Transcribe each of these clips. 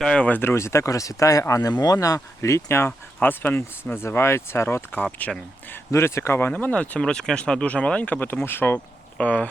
Вітаю вас, друзі! Також вас вітає анемона, літня Аспен називається Рот Капчен. Дуже цікава анемона. В цьому році, звісно, дуже маленька, бо тому що е,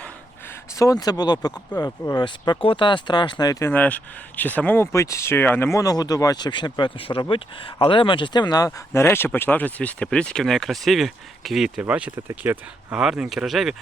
сонце було, е, е, спекота страшна, і ти знаєш, чи самому пити, чи анемону годувати, чи взагалі не пам'ятаю, що робити. Але менше з тим вона нарешті почала вже цвісти. Подивіться, які в неї красиві квіти. Бачите, такі от гарненькі, рожеві.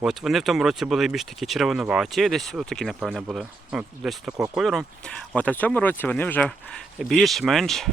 От вони в тому році були більш такі червонуваті, десь такі, напевне, були. Ну, десь такого кольору. От, а в цьому році вони вже більш-менш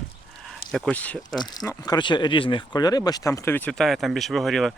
якось, е, ну, коротше, різних кольорів, бач, там хто відцвітає, там більш вигоріли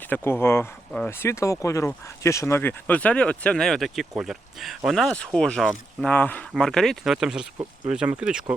ті такого е, світлого кольору, ті, що нові. Ну, взагалі, оце в неї такий колір. Вона схожа на Маргарит. Давайте зараз візьмемо квіточку,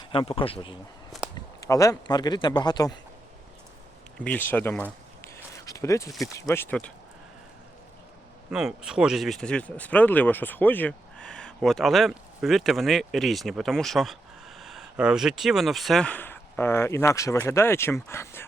я вам покажу. Але Маргарит набагато більше, я думаю. Що подивіться, бачите, от. Ну, схожі, звісно, справедливо, що схожі. От, але повірте, вони різні, тому що е, в житті воно все е, інакше виглядає, чим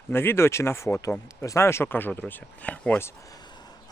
на відео чи на фото. Знаю, що кажу, друзі. Ось.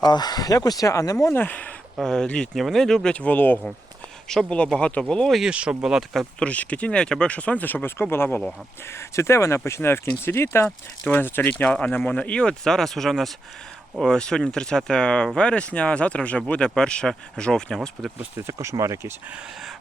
А, якось ці анемони е, літні, вони люблять вологу. Щоб було багато вологі, щоб була така трошечки тінь, навіть або якщо сонце, щоб обов'язково була волога. Цвіте вона починає в кінці літа, то вона це літня анемона. І от зараз вже у нас сьогодні 30 вересня, завтра вже буде 1 жовтня. Господи, прости, це кошмар якийсь.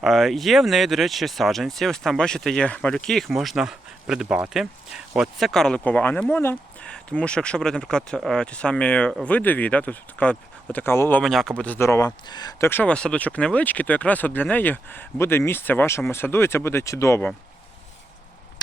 Е, Є в неї, до речі, саджанці. Ось там, бачите, є малюки, їх можна придбати. От, це карликова анемона. Тому що якщо брати, наприклад, е, ті самі видові, да, тут така, така ломаняка буде здорова, то якщо у вас садочок невеличкий, то якраз от для неї буде місце в вашому саду і це буде чудово.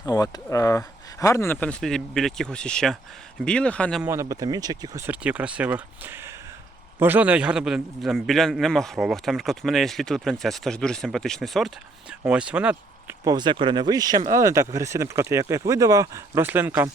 От, е, гарно, напевно, сидіти біля якихось ще білих анемон, або там інших якихось сортів красивих. Можливо, навіть гарно буде там, біля немахрових. Там, наприклад, в мене є Little Princess, теж дуже симпатичний сорт. Ось вона повзе кореневищем, але не так агресивно, наприклад, як, як видова рослинка.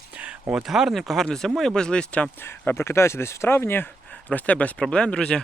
От, гарненько, гарно зимує без листя, е, прикидається десь в травні, росте без проблем, друзі.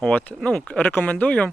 От, ну, рекомендую.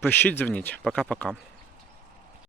Пишіть, дзвоніть. Пока-пока.